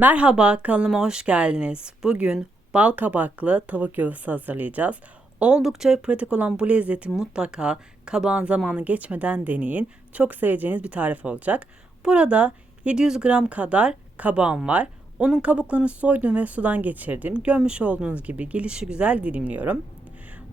Merhaba kanalıma hoş geldiniz. Bugün bal kabaklı tavuk göğsü hazırlayacağız. Oldukça pratik olan bu lezzeti mutlaka kabağın zamanı geçmeden deneyin. Çok seveceğiniz bir tarif olacak. Burada 700 gram kadar kabağım var. Onun kabuklarını soydum ve sudan geçirdim. Görmüş olduğunuz gibi gelişi güzel dilimliyorum.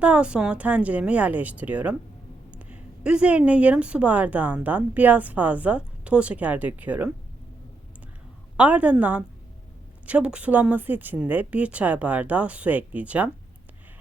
Daha sonra tencereme yerleştiriyorum. Üzerine yarım su bardağından biraz fazla toz şeker döküyorum. Ardından çabuk sulanması için de bir çay bardağı su ekleyeceğim.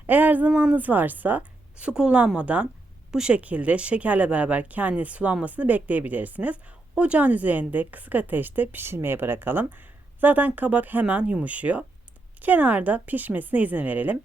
Eğer zamanınız varsa su kullanmadan bu şekilde şekerle beraber kendi sulanmasını bekleyebilirsiniz. Ocağın üzerinde kısık ateşte pişirmeye bırakalım. Zaten kabak hemen yumuşuyor. Kenarda pişmesine izin verelim.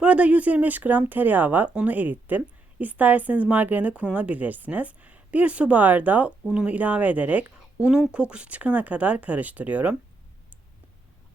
Burada 125 gram tereyağı var. Onu erittim. İsterseniz margarini kullanabilirsiniz. Bir su bardağı unumu ilave ederek unun kokusu çıkana kadar karıştırıyorum.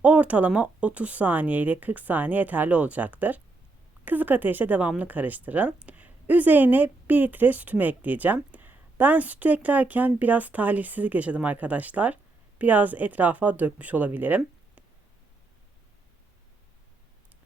Ortalama 30 saniye ile 40 saniye yeterli olacaktır. Kısık ateşte devamlı karıştırın. Üzerine 1 litre sütümü ekleyeceğim. Ben sütü eklerken biraz talihsizlik yaşadım arkadaşlar. Biraz etrafa dökmüş olabilirim.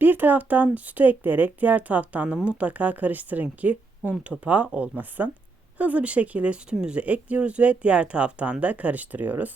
Bir taraftan sütü ekleyerek diğer taraftan da mutlaka karıştırın ki un topağı olmasın. Hızlı bir şekilde sütümüzü ekliyoruz ve diğer taraftan da karıştırıyoruz.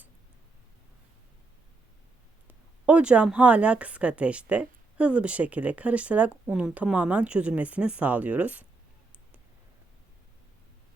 Ocağım hala kısık ateşte. Hızlı bir şekilde karıştırarak unun tamamen çözülmesini sağlıyoruz.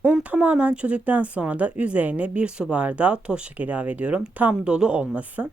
Un tamamen çözdükten sonra da üzerine bir su bardağı toz şeker ilave ediyorum. Tam dolu olmasın.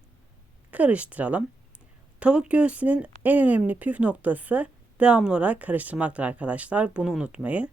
Karıştıralım. Tavuk göğsünün en önemli püf noktası devamlı olarak karıştırmaktır arkadaşlar. Bunu unutmayın.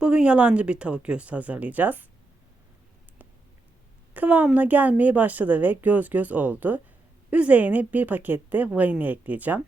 Bugün yalancı bir tavuk göğsü hazırlayacağız. Kıvamına gelmeye başladı ve göz göz oldu. Üzerine bir pakette vanilya ekleyeceğim.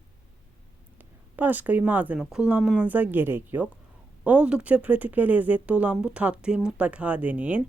Başka bir malzeme kullanmanıza gerek yok. Oldukça pratik ve lezzetli olan bu tatlıyı mutlaka deneyin.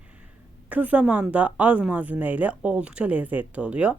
Kız zamanda az malzemeyle oldukça lezzetli oluyor.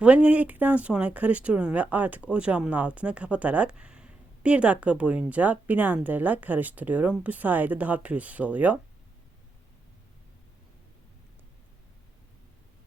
Vanilyayı ekledikten sonra karıştırıyorum ve artık ocağımın altını kapatarak bir dakika boyunca blenderla karıştırıyorum. Bu sayede daha pürüzsüz oluyor.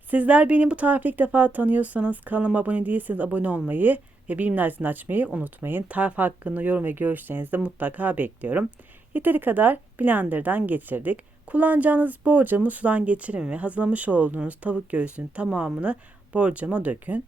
Sizler beni bu tarifi ilk defa tanıyorsanız kanalıma abone değilseniz abone olmayı ve zilini açmayı unutmayın. Tarif hakkında yorum ve görüşlerinizi mutlaka bekliyorum. Yeteri kadar blenderdan geçirdik. Kullanacağınız borcamı sudan geçirin ve hazırlamış olduğunuz tavuk göğsünün tamamını borcama dökün.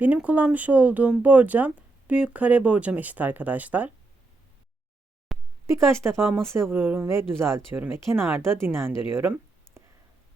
Benim kullanmış olduğum borcam büyük kare borcam eşit arkadaşlar. Birkaç defa masaya vuruyorum ve düzeltiyorum ve kenarda dinlendiriyorum.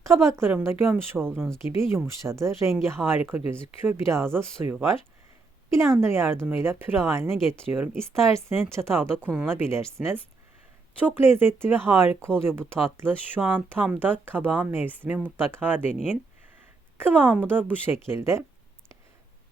Kabaklarım da görmüş olduğunuz gibi yumuşadı. Rengi harika gözüküyor. Biraz da suyu var. Blender yardımıyla püre haline getiriyorum. İsterseniz çatalda kullanabilirsiniz. Çok lezzetli ve harika oluyor bu tatlı. Şu an tam da kabağın mevsimi mutlaka deneyin. Kıvamı da bu şekilde.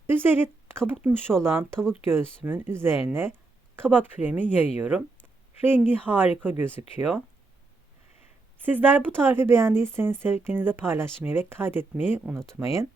Üzeri kabukmuş olan tavuk göğsümün üzerine kabak püremi yayıyorum. Rengi harika gözüküyor. Sizler bu tarifi beğendiyseniz sevdiklerinizle paylaşmayı ve kaydetmeyi unutmayın.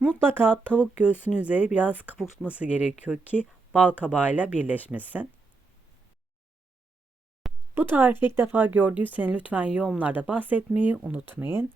Mutlaka tavuk göğsünün üzeri biraz kabuk tutması gerekiyor ki bal kabağıyla birleşmesin. Bu tarifi ilk defa gördüyseniz lütfen yorumlarda bahsetmeyi unutmayın.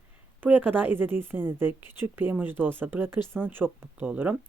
Buraya kadar izlediyseniz de küçük bir emoji de olsa bırakırsanız çok mutlu olurum.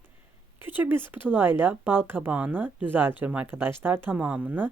Küçük bir spatula ile bal kabağını düzeltiyorum arkadaşlar. Tamamını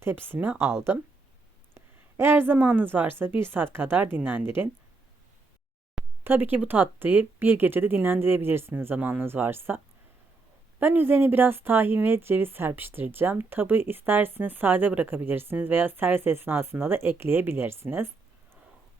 tepsime aldım. Eğer zamanınız varsa bir saat kadar dinlendirin. Tabii ki bu tatlıyı bir gecede dinlendirebilirsiniz zamanınız varsa. Ben üzerine biraz tahin ve ceviz serpiştireceğim. Tabi isterseniz sade bırakabilirsiniz veya servis esnasında da ekleyebilirsiniz.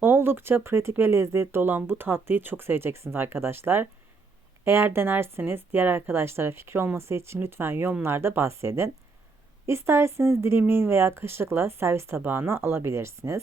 Oldukça pratik ve lezzetli olan bu tatlıyı çok seveceksiniz arkadaşlar. Eğer denerseniz diğer arkadaşlara fikir olması için lütfen yorumlarda bahsedin. İsterseniz dilimleyin veya kaşıkla servis tabağına alabilirsiniz.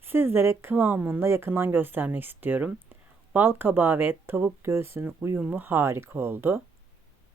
Sizlere kıvamını da yakından göstermek istiyorum. Bal kabağı ve tavuk göğsünün uyumu harika oldu.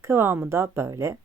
Kıvamı da böyle.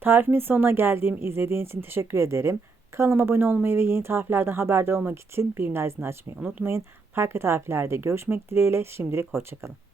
Tarifimin sonuna geldiğim izlediğiniz için teşekkür ederim. Kanalıma abone olmayı ve yeni tariflerden haberdar olmak için bilimler açmayı unutmayın. Farklı tariflerde görüşmek dileğiyle şimdilik hoşçakalın.